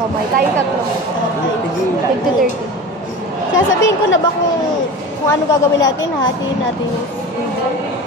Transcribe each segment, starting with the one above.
Siomay. Tayo tatlo. Tigilan. Tig to 30. Sasabihin ko na ba kung, kung ano gagawin natin? Hatiin natin yung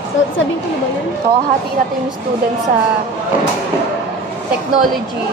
so, Sabihin ko na ba yun? So, hatiin natin yung students sa technology,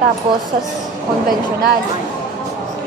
tapos sa conventional.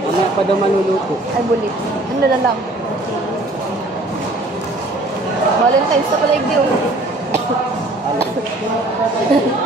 Ano pa daw manuluto? Ay, bulit. Ano na lang. Valentine's na pala yung deal.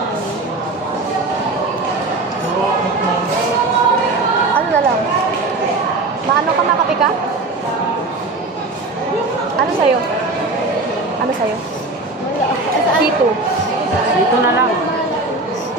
ano na lang? Maano ka, makape ka? Ano sa'yo? Ano sa'yo? Dito. Dito na lang.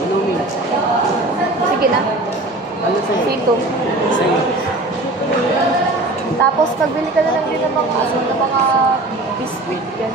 Inumin. Sige na. Ano sa'yo? Dito. Sa'yo. Tapos, pagbili ka na lang din ng mga, ano, ng mga biscuit. Yan.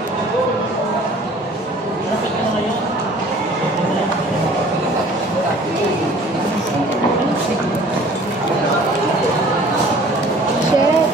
Shit.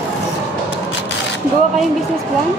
Gawa kayong business plan?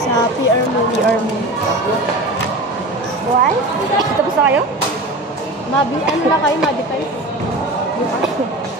Sa PR mo. PR mo. Why? Tapos na kayo? Mabi, ano na kayo? Mabitize?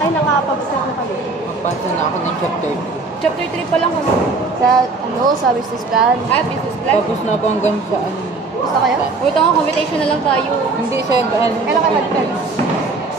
Ay, nakapag-start na kami. Magpasa na ako ng chapter Chapter 3 pa lang ano? Sa, ano, sa business plan. Ah, business plan? Tapos na ako hanggang sa ano. Gusto kayo? Wait, ako, computation na lang tayo. Hindi siya gaan. Kailan kayo mag-plan?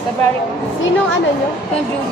February. Sinong ano nyo? Sa June.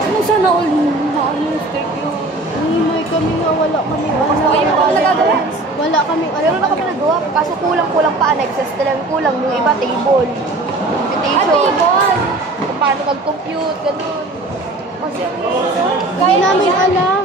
Ano sana all na ano, start yun? Himay kami nga, wala kami. Wala, So, yun ang nagagawa. wala kami. Meron na kami nagawa, kaso kulang-kulang pa annexes na lang kulang yung iba table. Computation. Kung paano mag-compute, ganun. Kasi ang Hindi namin alam.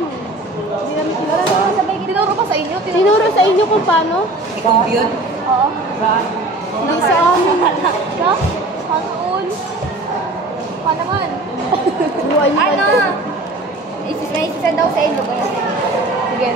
Hindi namin Wala naman sabay, tinuro pa sa inyo. Tinuro. Tinuro sa inyo kung paano? I-compute? Oo. Hindi sa amin. Ka? All. Pa naman. Buhay may isisend daw sa inyo. Sige.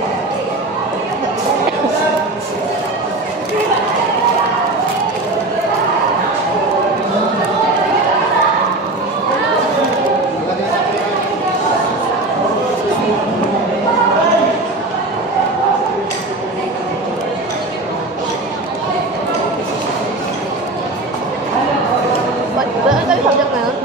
What? Ba ano tayo subject na yun?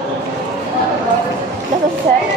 Nasa set?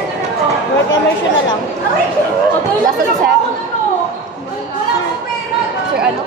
Immersion na lang. Last on set? Sir, ano?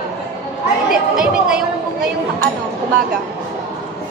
Hindi, I mean ngayong, ngayong ano, umaga.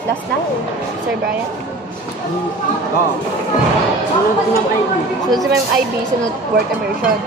Last na? Sir Brian? Oo. Sunod ng ID. Sunod si Ma'am IB, sunod work immersion.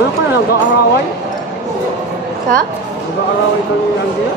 Ano ka na? Nag-aaraway? Ha? Nag-aaraway ka ni Angela?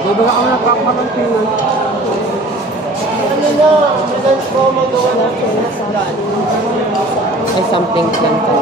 Babaga ako nagkakapantinan. Ay, something plan ka.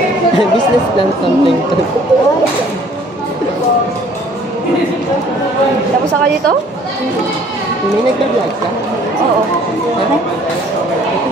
Business plan something plan. Tapos na kayo dito? May nagda-vlog ka? Oo.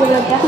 Wala ka.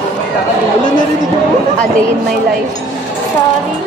Wala na rin ito. A day in my life. Sorry.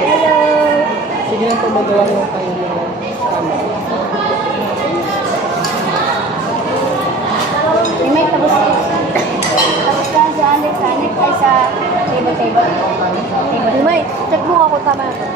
Hello. Sige lang po magawa mo kayo ng camera. Himay, tapos tapos ka sa Alex ay sa table table. Table. May, check mo ako tama na.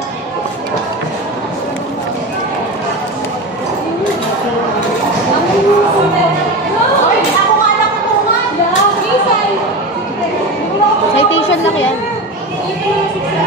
Citation lang yan.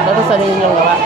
Tapos ano yun yung gawa?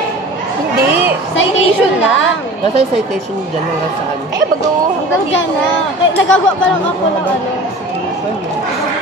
Hindi. Citation lang. Nasa yung citation dyan hanggang ano? saan? Eh, bago hanggang dyan na. Kaya nagagawa pa lang ako ng ano.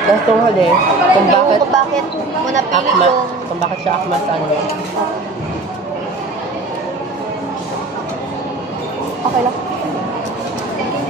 Tapos itong huli, kung bakit kung bakit mo napili akma, yung... kung bakit siya akma sa ano. Okay lang.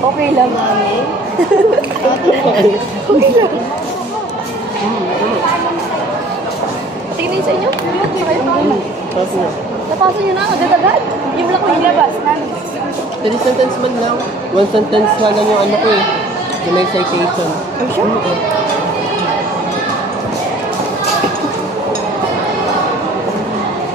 Okay lang, mami. Tingnan sa inyo. Sa kayo. Tapos na. Napasa nyo na, agad-agad. Yung lang ko ilabas. Three sentence man lang. One sentence nga lang yung ano ko eh. Yung may citation. Ay, siya?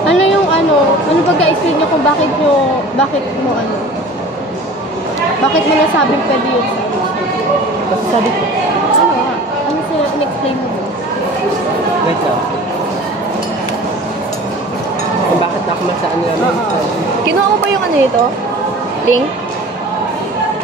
Ano yung ano, ano ba ga-explain nyo kung bakit nyo, bakit mo ano? Bakit mo nasabing pwede yun? Kasi sabi ko, Ano nga? Ano sila in-explain mo? Wait lang. Kung bakit ako masaan namin. Kinuha mo ba yung ano nito? Link?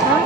Ha?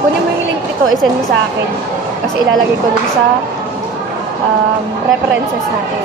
Kunin mo yung link nito, isend mo sa akin. Kasi ilalagay ko dun sa um, references natin.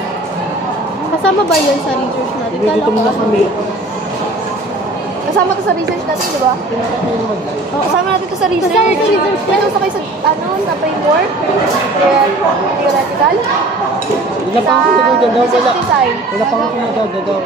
Kasama ba yun sa research natin? Kala ko- kami. Kasama to sa research natin, di ba? Kasama natin to sa research. Kasama sa research. Ito sa kayo sa, ano, sa framework, theor- theoretical, Wala pa ako business Wala. Wala pa ako nagagadaw.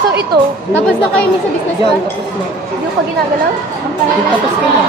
So ito, Tapos na kayo ni sa business Yan, plan? tapos na. hindi ko pa ginagalaw? Tapos ka na.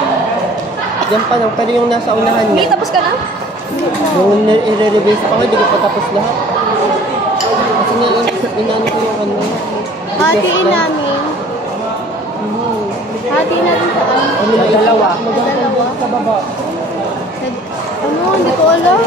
Yan pa lang, pero yung nasa unahan Hindi, niya. tapos ka na? Yung na- i-revise pa ko, hindi ko pa tapos lahat. Kasi nga, in- inano ko yung ano. Hatiin namin. Hatiin natin sa ano? Ano na dalawa? Sa dalawa. Sa baba. Ano? Hindi ko alam.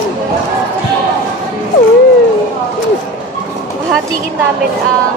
Hatiin namin ang,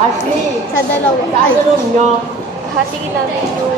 Ashley! Sa dalawa. Ano room nyo? hatiin namin yung,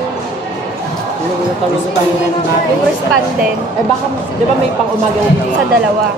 Ano na tanong sa tanong natin? yung respondent Eh baka, di ba may pang umagang hindi? sa dalawa.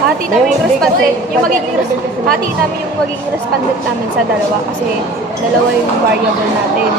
Hati namin yung respondent, yung magiging, hati namin yung magiging respondent namin sa dalawa kasi dalawa yung variable natin.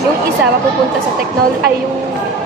Yung isa mapupunta sa technology, ay yung,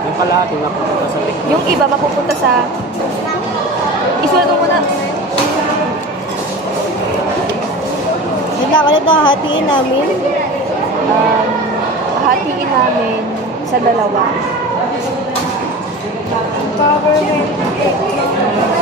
Yung kalahati na pupunta sa technique. yung iba mapupunta sa, isulat mo muna, Wala ka na hatiin namin. um, hatiin namin sa dalawa. Government.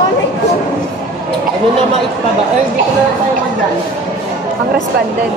Ano na mais pa ba? Eh, dito na lang tayo magdan. Ang respondent.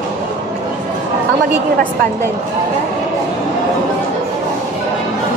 Ang magiging respondent.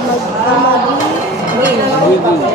Mag, ang ginagawa niya?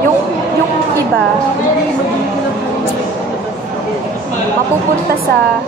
Yung, yung iba, mapupunta sa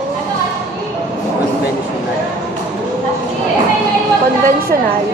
Conventional. Conventional.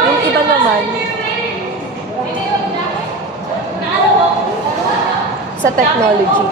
Yung iba naman, sa technology.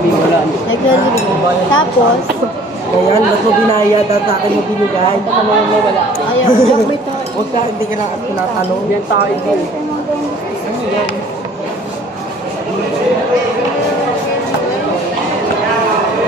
Wala. technology. Tapos, Ayan, ba't mo binayad at sa akin mo binigay? Baka mo mo wala. ayaw. Huwag ka, hindi ka na tinatanong. Yan tayo din. Ano yan?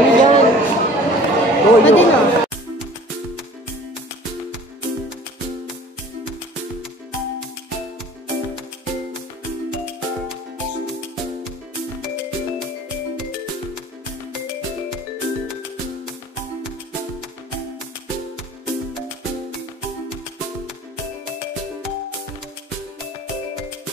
Ano yan? Toyo.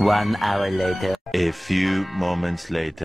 One hour later. A few moments later.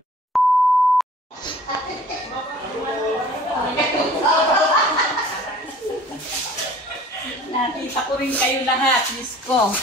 Nakita ko rin kayo lahat, Diyos ko.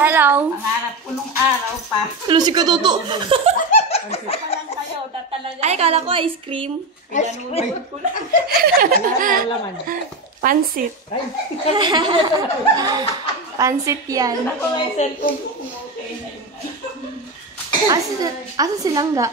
Hello. Pangarap ko nung araw pa. Hello si Katuto. Ay, kala ko ice cream. Pinanunod ko lang. Pansit. Pansit yan. Ako cellphone ko. Asa, asa silang ga?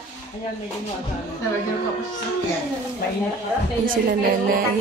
Ay, sila nanay.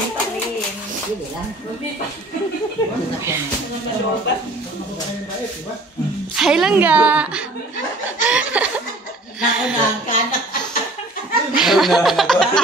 Hi langga!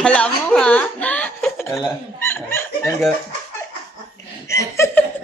Alam mo ha? Wala. Yan ga.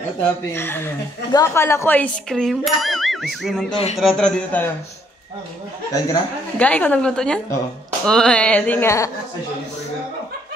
What happened? Ano? Ga, kala ko ice cream. Ice cream man to. Tara, tara, dito tayo. Kain ka na? Ga, ikaw nagluto niyan? Oo. Uy, di nga.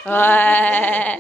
Uy.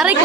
Aray ko.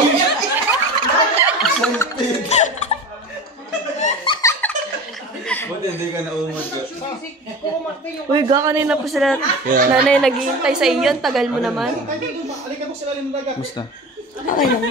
Buti hindi ka naumod ka. Uy, ga, kanina pa sila nanay naghihintay sa iyo. Tagal mo naman. Musta? Okay lang.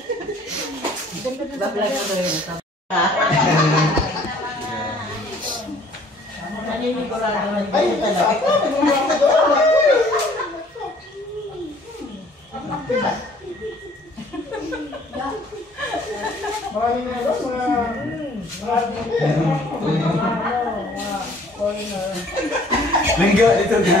Lingga, ito ka.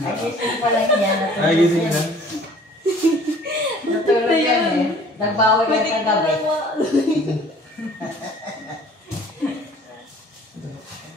Nagising pa lang yan. Nagising na. Nagbawi ka kagabi.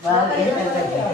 Bawi ka kagabi.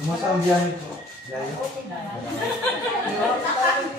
Kumusta ang biyahe po? Biyahe?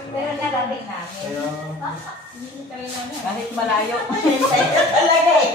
Pero narating namin. Kaya, Kahit malayo. Talaga eh.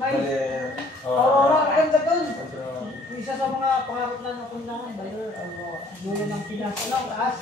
Bali, Aurora, ang ganda doon. Isa sa mga pangarap na napuntahan, Bayer, Aurora. Dulo ng Pinas, ano, taas.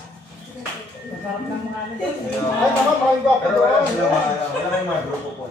Masarap ng mga ano. Ay, tama, maraming Pero wala sila mga, wala grupo po.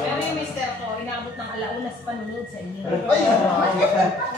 Pero yung mister ko, inabot ng alaunas panunod sa inyo. Ay,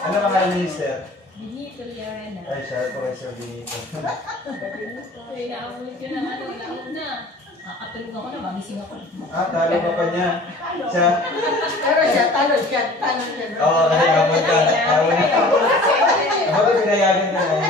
ano mga minister? Benito Liarena. Ay, siya po kay Sir Benito. So, inaabot ko ng ano, alauna. Nakatulog ako na, magising ako. Ah, talo ka pa niya. Siya, Pero siya, talo siya, talo siya. oo, kasi kapag ka, talo niya. Bakit pinayagan na lang?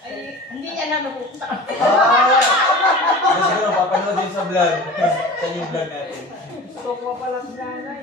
Ay, hindi niya na napupunta. Ah! Kasi siguro, papanood din sa vlog. Sa yung vlog natin. Gusto ko pala si nanay.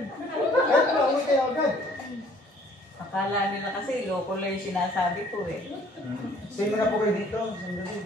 Akala nila kasi loko lang yung sinasabi ko eh. Mo na po kayo dito. Sandali.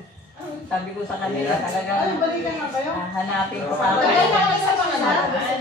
Sabi ko sa kanila talagang Balikan na kayo. ah, hanapin ko sa akin. na kami sa pangalan.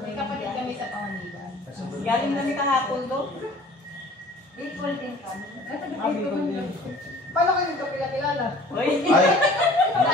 May kapatid kami sa panganiban. Galing kami kahapon. Abi ko din. Paano kayo nagkapila-kilala? Uy, Ay,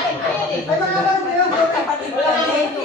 Ay, pangalan mo yun. kapatid ko lang dito.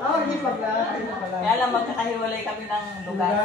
Ah, hindi pala. Hindi pala. Kaya lang magkakahiwalay kami ng lugar.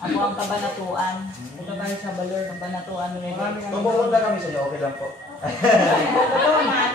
Ako ang kabanatuan. Punta tayo sa Baler. Kabanatuan ni Maraming kung pupunta kami sa inyo, okay lang po. Totoo man.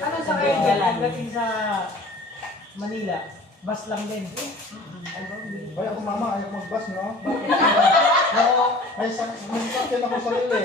Ano sa kayo? Pagdating sa Manila, bus lang din. Ay, ako mama, ayaw mag-bus, no? Oo. Ay, sa sakyan ako sa ril eh.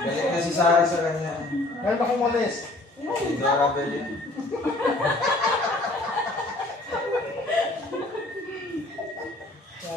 Galit na si Sarah sa kanya. Meron akong walis. Hindi ako kabili.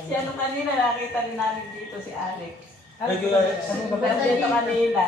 Si ano kanina, nakita rin namin dito si Alex. Regular. Nandito kanina.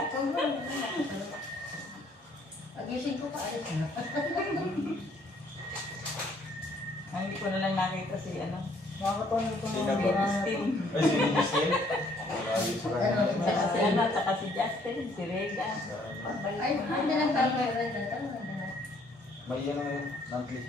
Ang hindi ko na lang nakita si ano, Makakatawa na ito. Sino po? Christine. Ay, si. Saka si ano, saka si Justin, si Rega. May yan na yun, monthly.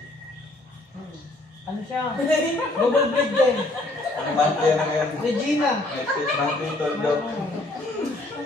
Ano siya? Double bed din. Ano monthly ano ngayon? Regina. Monthly toldo.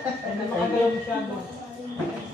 Hindi makagalaw masyado.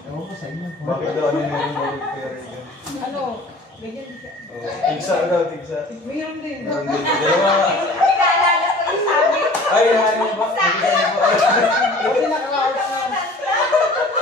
Ewan ko sa inyo. Bakit daw ano meron mo repair yun? Ano? Ganyan siya. Oh, Tigsa daw, tigsa. Mayroon din. Meron din. Dalawa. Ay, ano ba? Buti nakalaos na.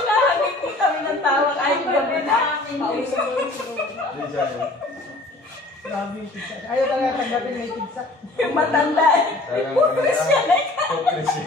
Nakakiti kami ng tawag. Ay, gabi na. Din siya yun. Grabe yung pizza. Ayaw talaga tanggapin may pizza. Yung matanda eh. Pupres ano yan eh. Pupres yan.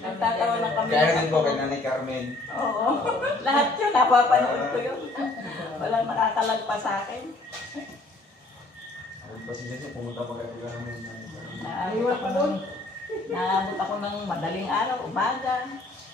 Nagtatawa lang kami. Kaya din po kay Nanay Carmen. Oo. Lahat yun, napapanood ko yun. Walang nakakalagpas sa akin. Ano pa si Jesse, pumunta pa kayo Carmen. Naabot ako nun. Naabot ako ng madaling araw, umaga.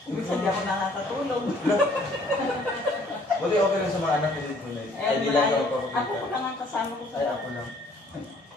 Minsan di ako nakakatulog. Buti okay lang sa mga anak ko din po, Nay. Ay, Eh, di lang ako Ako ko lang ang kasama ko sa Ay, ako lang.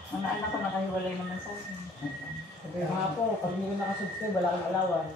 Mga anak ko nakahiwalay naman sa akin. Sabi nga po, pag hindi ko nakasubscribe, wala kang alawan.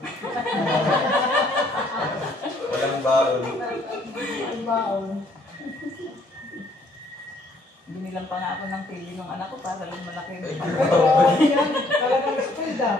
Walang baon. Ang baon. Binilang pa nga ako ng pili ng anak ko para lang malaki. Talagang spoiled ah.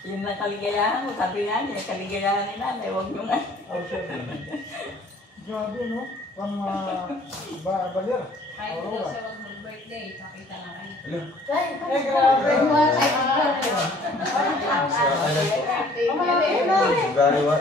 Yun lang kaligayahan ko. Sabi nga niya, kaligayahan ni nanay, huwag nyo nga. Oh, sure. Grabe, no? Pang uh, ba balir. Kahit daw siya wag mag-birthday, pakita lang kayo. Ay, grabe. Gari wa.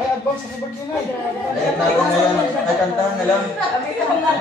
Ay, advance sa birthday na. Ay, ngayon. Ay, kantahan na lang. Sabi ko nga,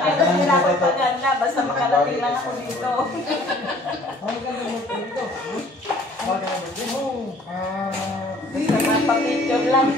na paganda, basta makarating lang ako dito. Ano ka mapapicture lang.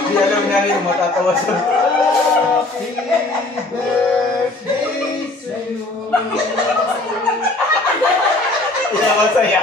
Hindi alam niya yung matatawa sa... Happy birthday you. Hindi naman saya.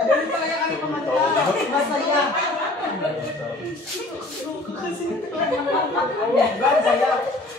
Ganun talaga kami kumanta. Masaya.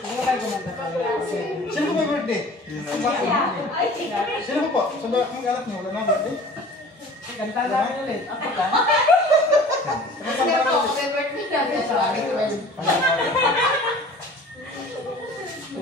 Tayo kumanta. Sino po may birthday? Sino po po? Sa mga anak niyo, wala na birthday? Kanta namin ulit. Ako lang. Kasi ako, may birthday ka. Na,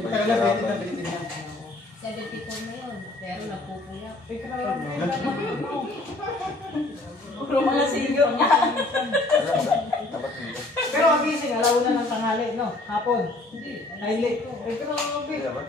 birthday na birthday niya. 74 na yun. Pero nagpupuyat. Na. Puro mga nga. Pero ang gising, alauna ng tanghali, no? Hapon. Highly. Eh, pero, ba?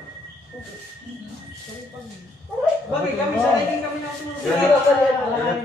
bakit kami sa riding kami na sumunod.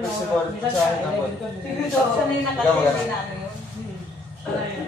Festival Minsan sa ako. riding ko. Na.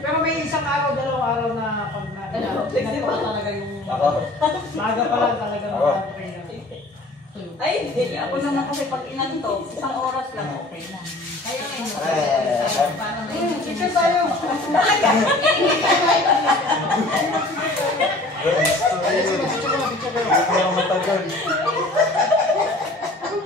Pero may isang araw, dalawang araw na pag na pinagpa talaga yung Ako? maga pa lang talaga Ako. ng Ay, hindi. Ako naman kasi pag inantok, isang oras lang okay na. Kaya ngayon, Eh, may Chicken tayo! Ang matagal.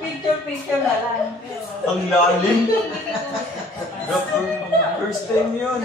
Picture, picture na lang. Ang lalim. First time yun.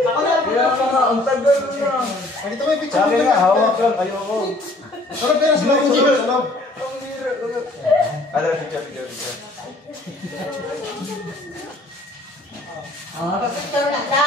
Ako na Kaya nga, ang tagal na. May picture Sabi nga, na. hawak lang. Ayoko. Sarap pero sa loob mo dito, sa loob. Ang bira. Ano, picture, picture, picture. Picture, ako sa cellphone ko.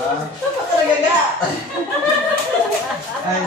Ah. Ay.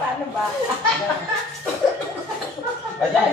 Paano ba? Ay.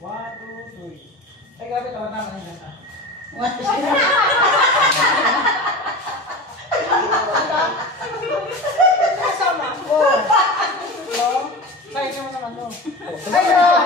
One, two, three. Ka ako. Isa pa. One, two, three. One, two, three. Ay, grabe, tama-tama na yun. ah. Kasama ko. Oh. Kahit naman naman to. Ay, ah!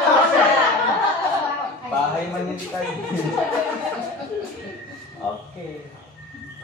Bahay man yun tayo.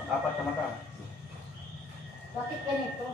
apat na mata. Bakit ganito?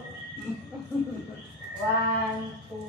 One, two,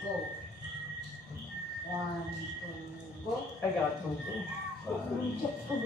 go. One, two, go. Ay, gato. One,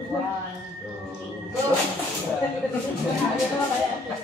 two, go.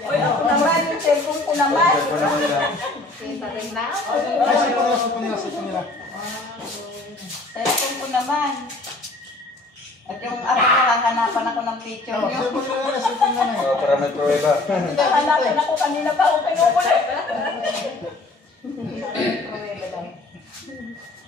Uy, ako naman, yung cellphone ko naman. Cellphone naman nila. Kita rin na. Ay, cellphone nila, cellphone nila, cellphone ko naman. At yung ako ko, hahanapan ako ng picture Oh, cellphone nila cellphone nila. Oh, para may pruweba. Hahanapan ako kanina pa ako kinukulit.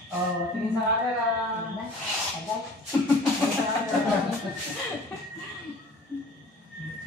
Oh, tingin sa camera.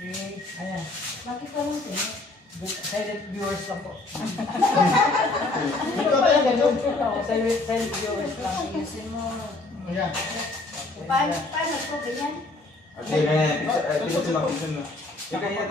Okay, ayan. Bakit ka lang sa'yo? Silent viewers lang po. Dito tayo, ganyan. Silent, silent viewers lang. Ayusin mo. Ayan. Paano, paano? Ganyan? Okay, ganyan. Picture na, picture. Ganyan.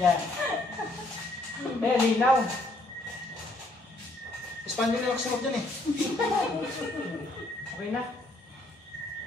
Yan. Eh, linaw. Espanyol nila kasi dyan eh. Okay na.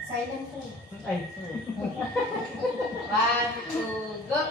Silent to. Ay. One, two, go.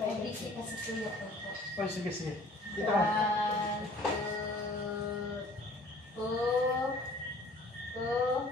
Pwede kita sa kuya ko. Oh, sige, sige. Dito ka. One, two, two,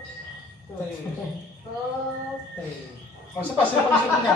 two, Three. two. Three. Oh, niya.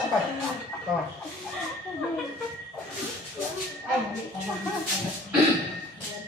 Isa pa.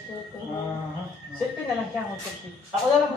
Aha. Selfie na lang siya. mag selfie. Ako na lang.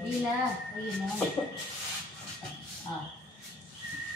Hindi na. Ayun na.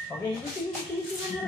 Okay. Sige, sige, sige.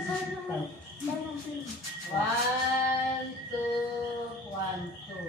One, two, one, two.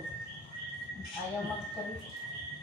Ayaw mag-trip.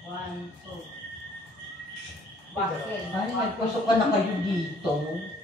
One, two. Wakil. Ay, nagpasok ka na kayo dito.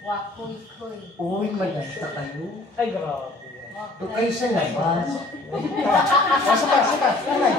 Wakoy-koy. Uy, mayanta kayo. Ay, grabe. Doon kayo sa labas. Oh, isa pa, isa pa. Tunay.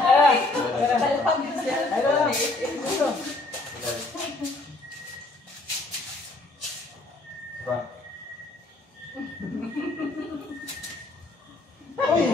Uy!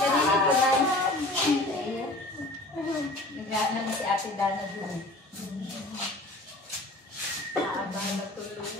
Kanina ko lang. Nagana na si Ate Dana dun. Na tulong.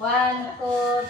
One, two,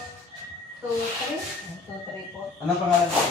two, three. Two, three. Anong pangalan mo?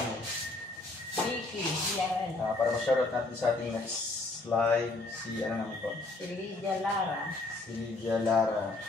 Vicky, yan. Ah, para ma-shoutout natin sa ating next live, si ano naman po? Si Lydia Lara. Si Lydia Lara.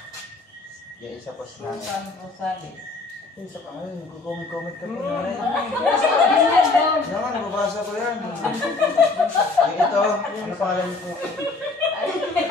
Yung isa po si nanay. Susan Rosales. Isa pa. Ay, comment-comment ka po. nanay. Naman, nababasa ko yan. Yung ito, ano pangalan niyo po? Hindi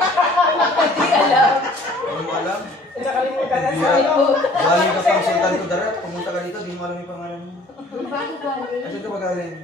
mo alam? Nakalimutan na sa Bira. Galing ka pang Sultan Kudarat, pumunta ka dito, di mo alam yung pangalan mo. Bakit galing? Kasi ka ba galing?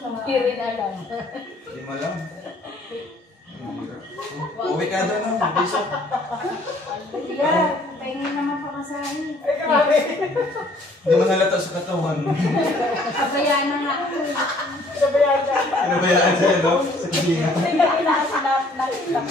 Hindi rin alam. Di mo alam. Uwi ka doon, no? Biso. Yeah, pahingin naman pa kasahin. Ay, grabe. Hindi mo nalata sa katawan. Kabayaan na nga ka. Ano ba yan sa'yo, no? Sa kibinga.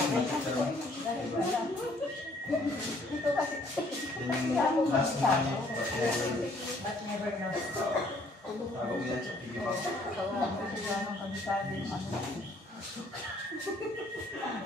Yan yung last na niya. But never know. Bago mo yan sa kibinga.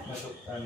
Nasuktan.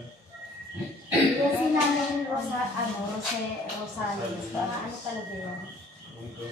Yung si Nanay Rosa, ano, Rose, Rosales, mga ano talaga yun?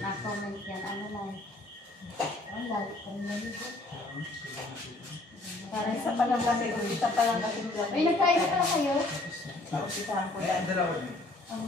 Na-comment yan, ano na Ang lalo pa rin nalito. Parang isa pa lang kasi, isa pa lang kasi. Ay, nagkain na pala kayo? Isahan ko yan. ang dalawa din. Ang.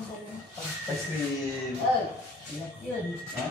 Ice cream. Inat yun. Ha?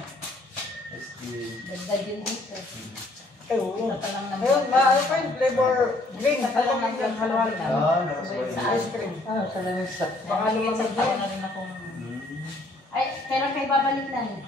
Ice cream. Dagdag yun dito. Oo. Pa lang naman. Ayun, maano pa yung flavor green. Isa pa lang Ano yung na? Ah. Sa Ice cream. Ah, sa lamesa. Baka Baka lumamig lumamig yan. na rin akong. Ay, kailan kayo babalik na yun?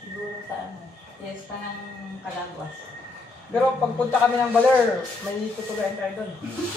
siguro sa ano. Yes, pa ng kalangwas. Pero pagpunta kami ng Baler, may tutuloyan tayo doon.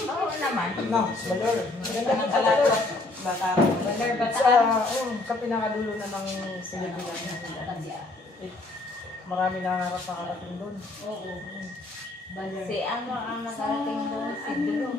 Oo naman. No, Baler. Ganda ng kalangwas. Baka Baler ba Sa, um, sa pinakadulo na ng Pilipinas. Eh, Marami na karating doon. Oo. Baler. si ano ang nakarating doon? Si Drew.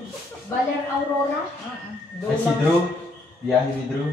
Baler Aurora? Doon Ay, si lang. Drew. Biyahe ni Drew.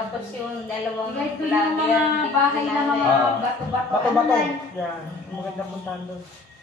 Tapos yung dalawang doon yung mga bahay na mga Ah. bato-bato. Bato-bato. Ano na? Yan. Maganda puntahan doon.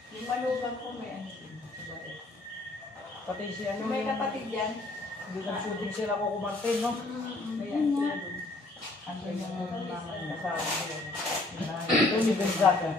Yung malugang ko may ano. Pati si ano, May yung- kapatid yan. Hindi na shooting sila ko kumartin, no? Doon. Andun yung mga Kasama nila. Tony Gonzaga.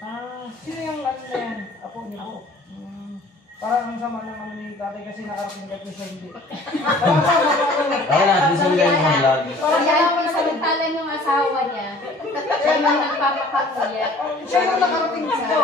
Ah, sino yung ano na yan? Apo niyo po. Hmm, parang ang sama ng ano ni tatay kasi nakarating ka siya hindi. Ako na, di sila yung vlog. Kaya yung samantalan yung asawa niya, siya yung nagpapakakuya. Siya yung nakarating dito.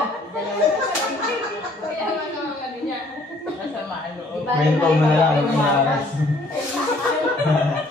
Kaya ano ang ano niya. masama ang. Diba, Kwento mo na lang ang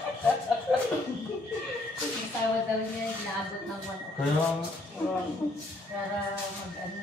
asawa daw niya, naabot ng one o'clock. Para mag ano.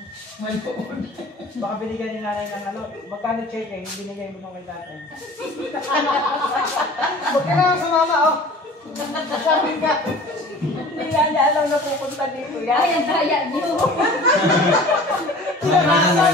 Baka binigyan ni nanay ng ano, magkano check eh, binigay mo nung kay tatay. Huwag ka na sa mama, oh. Sabi ka. Hindi nga niya alam na pupunta dito yan. Ay, ang daya niyo. Yung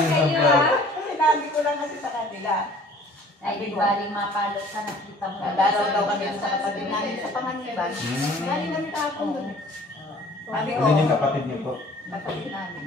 Kayo ha. Sinabi ko lang kasi sa kanila. Ay, di baling mapalo ka, nakita mo. Dalaw daw kami sa kapatid namin sa panganiban. Hmm. Galing kami tapon doon. Sabi ko, yung kapatid niyo po. kapatid namin.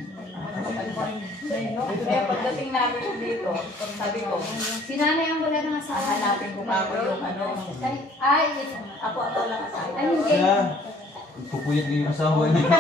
Kaya pagdating namin dito, sabi ko, Si nanay ang wala ng asawa. hahanapin ko pa ako yung ano. Ay, ay, ito. Ako ang walang asawa. Ay, hindi. Kaya, pupuyat niyo yung asawa niya.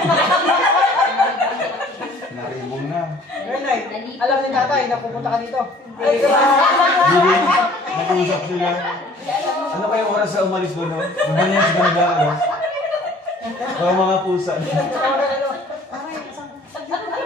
Naribong na. Ay, nay, alam ni tatay na pupunta ka dito. Ay, Hindi, nag-uusap sila. Ano kayong oras sa umalis doon? No? Ganyan sa ganda, no? Mga mga pusa.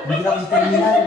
Bigla ko sa terminal.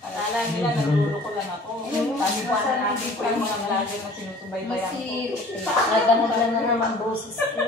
Akala nila nagulo ko lang ako. Sabi ko, ano natin ko yung mga vlogger na sinusubaybayan ko. Nagamot lang na naman boses ko.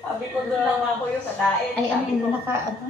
Sabi ko, doon lang ako yung sa daet. Ay, ang hindi naka, ano?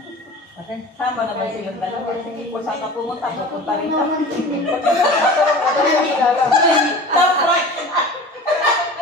Sama naman silang dalawa. Sige po, saan ka pumunta? Pupunta rin ka.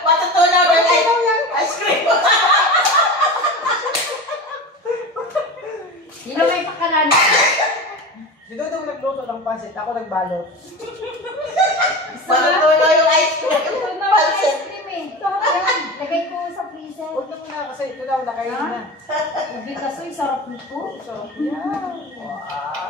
Matutunan mo yung ice cream. Sino may pakalan? Dito daw nagluto ng pansit, ako nagbalot. Matutunan yung ice cream. Ice cream eh. Yan, Lagay ko sa freezer. Huwag na muna kasi ito daw nakainin na. Ubi kaso, sarap nito. Sarap yan.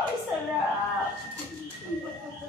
Ay, sarap.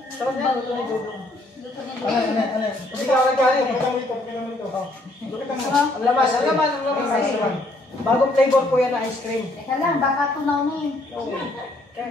Sarap yan, luto ni Dudong. Niya Ano, ano, ano? Hindi ka ako nagkain. Pagkamo ito, pagkamo ito. ha? Ang lamas, ang laman, ang laman. Ang laman. Bagong flavor po yan ng ice cream. Teka lang, baka tunaw na eh.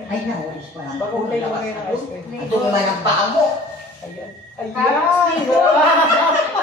Ay, naulis pa lang. Bagong flavor yan ng ice cream. Ito naman ang paa mo. Ayan. Ayan.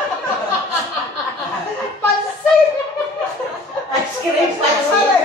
Ice cream, pansit.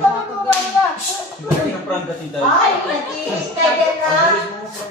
Patutunan na. Hindi ng prank ka, tita. Ay, nag-iistay yan na.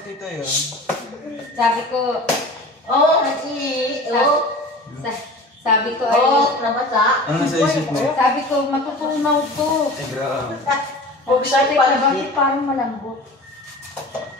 Tita. Sabi ko, Oo, nag-i... Oo. sa- sabi ko ay, Oo, nabasa. Ano nasa isip mo? sabi ko, matutunaw to. Ay, grabe. Huwag sa pansit. parang malambot?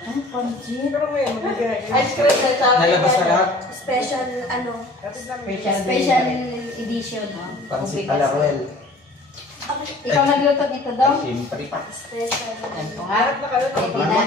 Ay, panjit. Ice cream na sabi Nalabas na lahat? Special, ano, Special special edition. Pansit alakwel. Ikaw nagluto dito daw? Siyempre. Special. Harap na kayo. Pwede na.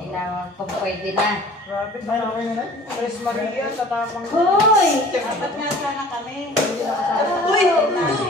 Kailangan kung pwede na. Grabe, okay na na. Tres Maria, tatapang. Hoy! Dapat nga sana kami. Uy!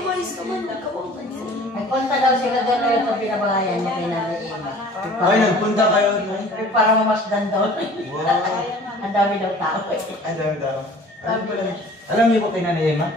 Umalis ka man. Nagpunta daw sila doon na yung pinabangayan mo Emma. Ay, nagpunta kayo. Eh, Para mamasdan daw. Wow. Ang dami daw tao. Ay, dami daw. Alam ko lang. Alam niyo po kay Nanay Emma?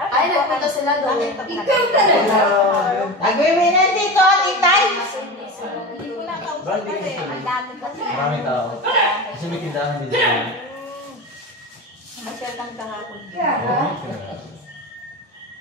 Ay, nagpunta sila doon. Ikaw talaga! Nagwiwinan dito, titay! Hindi ko lang kausap Ang dami kasi. Maraming tao. Kasi may tindahan din sila. Masyal lang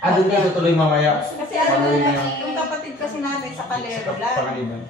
Ah, doon kayo tuloy mamaya. Kasi ano na, niyo. yung kapatid kasi namin sa Calero Sa lang. Pangaliban.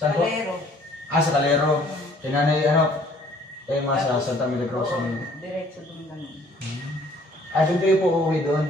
Saan po? Calero. Ah, sa Calero. Kay Nanay, ano, Emma sa Santa Milagrosa. Diretso doon ganun. Ah, doon kayo po uuwi doon.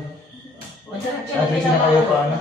Ah, doon na kayo pa, ano?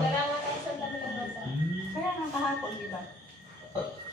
Kaya nga kahapon, di ba?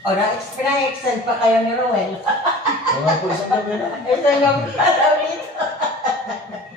O, na-extend pa kayo ni Rowel. Oo nga po, isang gabi na. Isang gabi pa daw dito.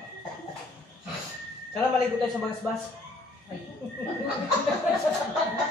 Sana maligo tayo sa basbas.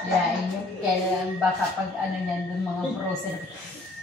Yain yung kailangan baka pag ano yan, dun mga browser.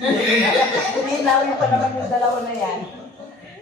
Hindi lawin pa naman yung dalawa na yan.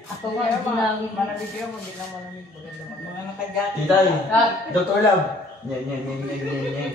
Ako nga, ginawin. Malamig yun, hindi na malamig. Maganda Mga nakajacket. Titay, Ah, Dr. Love, Nye, nye, nye, nye, nye, nye.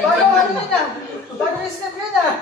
Bago ano yun ah? Bago yung step yun ah?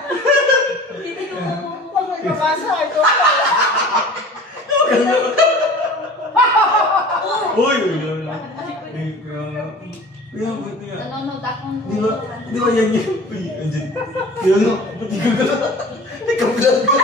Hindi ko pag may kabasa, ito. Uy! Uy! Uy! Uy! buti nga. Nanonood akong Di ba? Di ba yan yan? Uy, andyan. Yun, no? Buti ka ka. Nagka-vlog ka.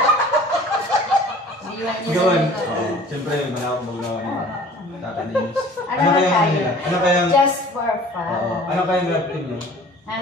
Niya Gawan. ito. Siyempre, ni Tata Dennis. Ano Ano kaya tayo? nila? Ano kaya Just for fun. Oo. Ano kaya ang love team niyo? Ha?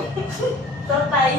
Pangalan? Lotay?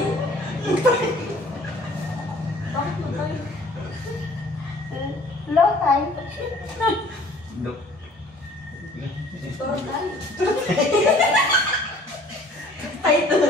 Tortay. Lotay? Dok. Title.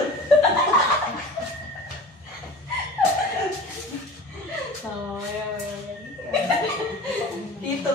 Tito.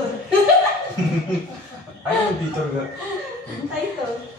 Ano yung Titor ka? Title.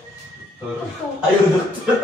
Tor. Ayaw, doktor.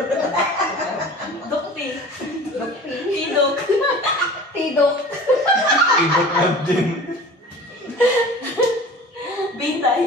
Dokti. Tidok. Tidok? Ibot love team. Bintay.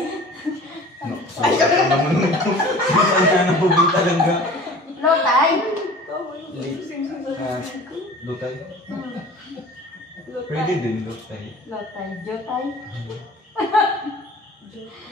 Ay, naman ito. Saan ka nabubita lang ka? Lotay? Ah, Lutay? Pwede din, Lutay. Lotay? Jotay? Jotay?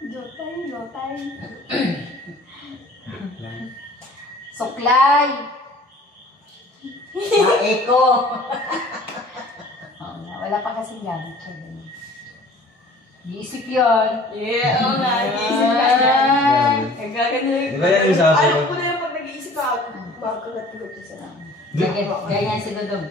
Lotay? Suklay? Maeko. Oo nga, wala pa kasing gamit siya dun. Iisip yun. Yeah, oo nga. Nag-iisip ka niya. Kagagano Di ba yan yung sabi Alam ko? na yung pag nag-iisip ako, magkagat-kagat siya sa Ganyan, ganyan si Dudong.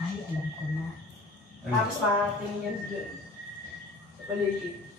Ay, alam ko na. Tapos makatingin doon. Sa paligid.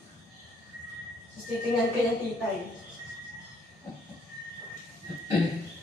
Tapos titingnan ka niya tita eh.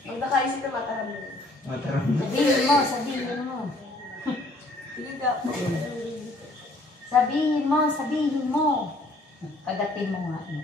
Pag nakaisip na mataram mo. Mataram. Sabihin mo, sabihin mo. Sige ka po. Sabihin mo, sabihin mo. Kagatin mo nga. No?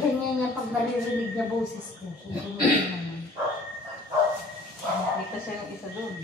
Ganyan yan pag naririnig niya boses ko. Naman. Nakita siya yung isa doon.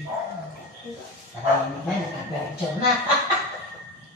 Nakapicture na.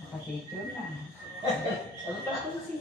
Nakapicture na.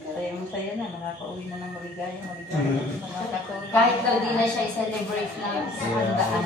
Saya mo saya na, nakaka-uwi na ng maligaya, maligaya. Nakaka-uwi. Kahit daw di na siya i-celebrate ng handaan.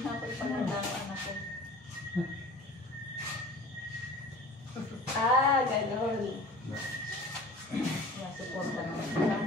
Pa. Ah, ganon. Kaya suporta naman siya.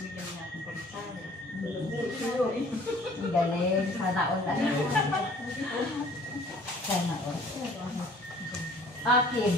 Bigyan niya akong pagsabi. Ang galing. Sana all na. Sana all. Akin.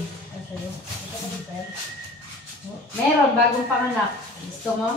Meron, bagong panganak. Gusto mo?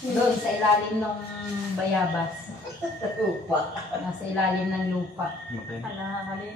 Doon sa ilalim ng bayabas. Lupa. Nasa ilalim ng lupa. Okay.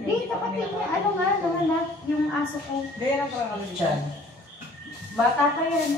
Hindi, tapatin mo. Ano nga, nanganak yung aso ko. Hindi, yan ang parang Chan. Bata pa yan.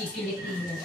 Kikilitin yan.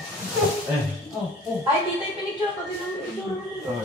Eh. Oh, oh. Ay, tita, yung pinicture ko din ang picture. Oh.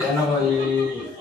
Yan ako i...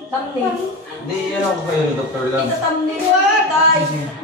Thumbnail. Hindi, yan ako kayo ni Dr. Lam. Tita, thumbnail yun, titay.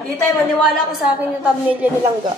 Titay, maniwala ka sa akin yung thumbnail yan nilangga.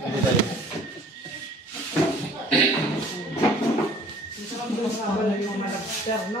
Hindi tayo.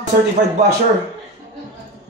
Certified basher.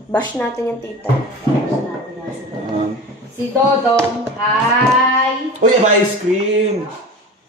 Bash natin yung tita. Um, Si Dodong ay... Uy, may ice cream!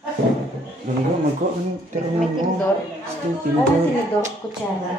Ganda, magko. Ano? Tira mo May tinidor. Ano tinidor? Kutsara.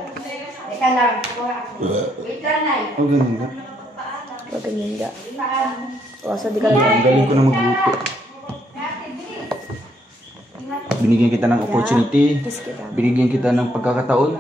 Teka lang. kuha ako. Wait lang, Nay. Oh, ganda. Pag ganyan ka. Kaso di ka lang. Ang galing ko na magluto. Binigyan kita ng opportunity. Binigyan kita ng pagkakataon.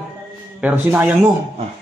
Pero sinayang mo. Ah,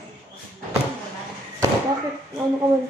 Bakit? Ano ka man?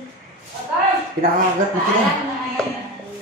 Pinakakagat mo kita.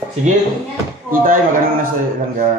Sige. Titay, magaling mo na sa langga.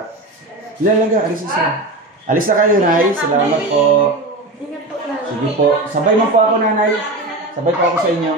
Ilan langga? Alis isa. Alis na kayo, Nay. Salamat po. Sige po. Sabay mo po ako, Nanay. Sabay po ako sa inyo.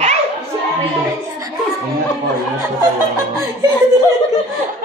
Ingat po. Ingat po kayo.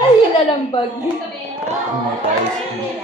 Ay, yun na lang bag. Ano, ice cream.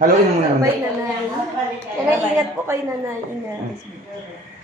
Haluin mo muna. Bye, nanay. Nanay, ingat po kayo, nanay. Ingat.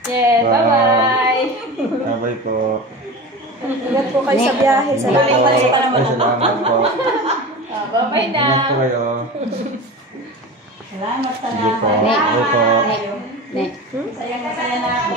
Yes, bye-bye. Bye-bye po. Ingat po kayo sa biyahe. Salamat sa panaman. salamat po. Ah, bye-bye na. Ingat po kayo. Salamat, Sige po. salamat. Bye po. Sayang-masaya na ako.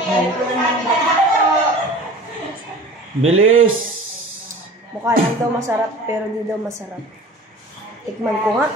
Bilis! Mukha lang daw masarap, pero hindi daw masarap. Tikman ko nga.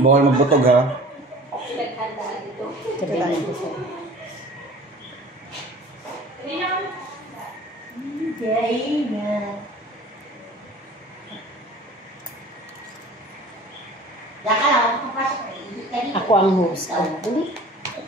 Bawal magbutog ha. Ako ang host. Ah, dali.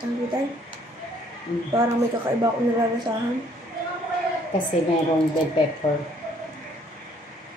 Ang tayo. Parang may kakaiba akong nalalasahan. Kasi merong bell pepper.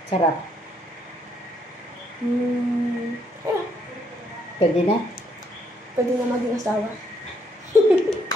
Sarap. Hmm. Pwede na? Pwede na maging asawa.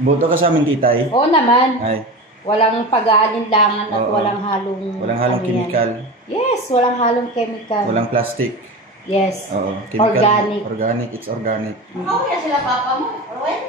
Boto ka sa amin, titay. Oo naman. Ay, Walang pag-aalinlangan at Oo. walang halong... walang halong ano yan. chemical. Yes, walang halong chemical. Walang plastic. Yes. Oo, chemical. Organic. Organic, it's organic. Ako kaya sila papa mo, Rowan?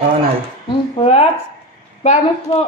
Oo, nay. Hmm, sarap. Promise po.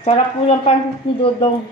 Sarap po yung pansit ni Dodong.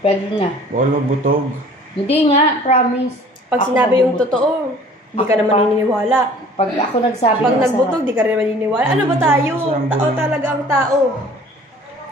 Pwede na. Bawal magbutog. Hindi nga, promise. Pag Ako sinabi yung totoo, di ka naman naniniwala. Pag ako nagsabi Pag na nagbutog, di ka rin maniniwala. Ano ba tayo? Sarap. Tao talaga ang tao.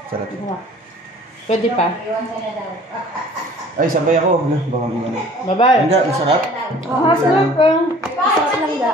Sarap. Pwede pa. Ay, sabay ako. Baka may ano. Bye-bye. Hindi, masarap. Ah, masarap. Masarap. Masarap lang ga.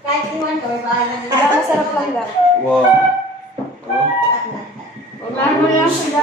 Kahit iwan ko, bahala na masarap lang ga. Wow. Ano yan sila?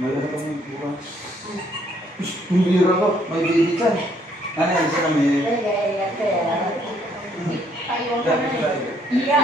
May ano kami bukas. Ang bira ko. May baby ka. Ano yan? Isa kami. Iya.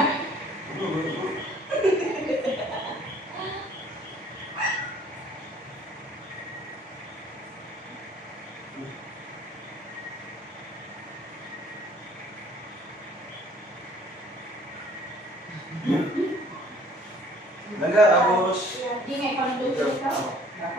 Langga, tapos...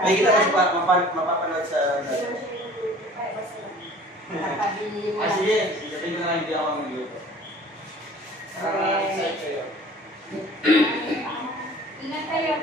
May kita kasi pa, mapa- mapapanood sa... Ah, sige. Sabihin ko na lang hindi ako ang magluto. Ah, excited kayo. Ingat kayo.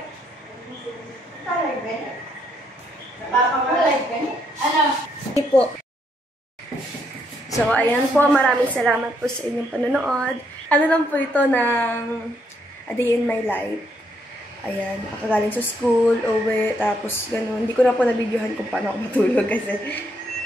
Napapapalive ka niya. Ano? Hindi po. So, ayan po. Maraming salamat po sa inyong panonood. Ano lang po ito ng A Day in My Life. Ayan, kakagaling sa school, uwi, tapos ganun. Hindi ko na po nabidyohan kung paano ako matulog kasi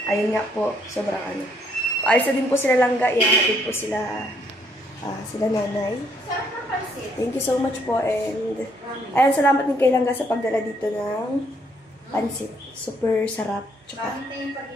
ayun nga po, sobrang ano. Paalis din po sila langga, ihahatid po sila, uh, sila nanay. Thank you so much po and ayun, salamat din kay langga sa pagdala dito ng pansit. Super sarap. Tsaka,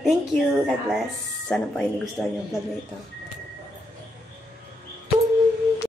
thank you. God bless. Sana po ay nagustuhan yung vlog na ito.